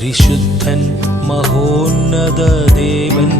പരിശുദ്ധൻ മഹോന്നത ദേവൻ.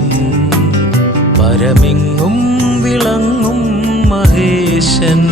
പരമെങ്ങും വിളങ്ങും മഹേശൻ.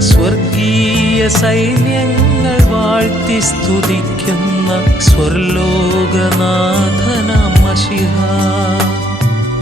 സ്വർഗീയ സൈന്യങ്ങൾ വാഴ്ത്തി സ്തുതിക്കുന്ന സ്വർലോകനാഥന മഷിഹ.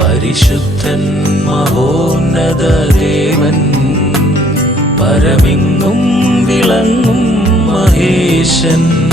പരിശുദ്ധൻ മഹോന്നത ദേവൻ. പരമെങ്ങും വിളങ്ങും മഹേശൻ.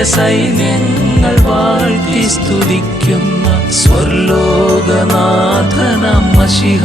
സ്വർഗീയ സൈന്യങ്ങൾ വാഴ്ത്തി സ്തുതിക്കുന്ന സ്വർലോകനാഥനാം മഷിഹ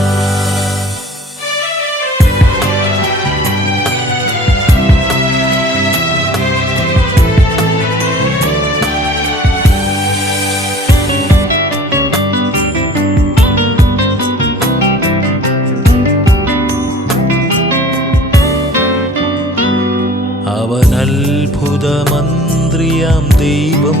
അവൻ അത്ഭുതമന്ത്രിയാം ദൈവം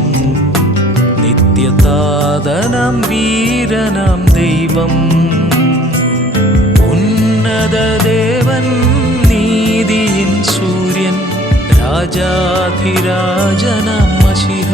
നിത്യതാതനാം വീരനാം ദൈവം. ഉന്നതദേവൻ നീതിയിൻ സൂര്യൻ രാജാധിരാജനാം മഷിഹ.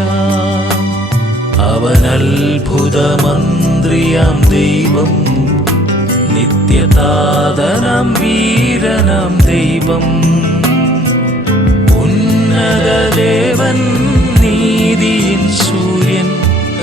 അവനത്ഭുതമന്ത്രിയാം ദൈവം നിത്യതാതനാം വീരനാം ദൈവം. ഉന്നതദേവൻ നീതിയിൻ സൂര്യൻ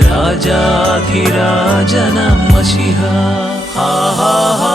രാജാധിരാജനം മഷിഹ ആഹാഹാലേലുയ.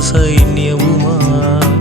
സൈന്യവുമായി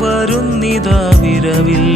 വരുന്നിതാ വിരവിൽ.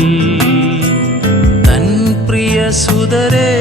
തൻ പ്രിയ സുതരെ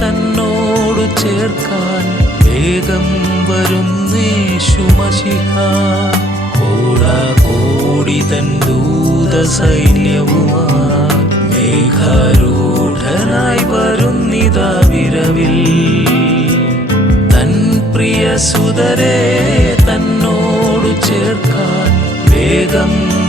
തന്നോടു ചേർക്കാൻ വേഗം വരുന്നേശുമശിഹ കോടാ കോടി തൻ ദൂത സൈന്യവുമായി വരുന്നിതാ വിരവിൽ. തൻ പ്രിയ സുതരെ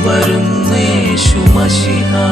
വരുന്നേശു മഷിഹാ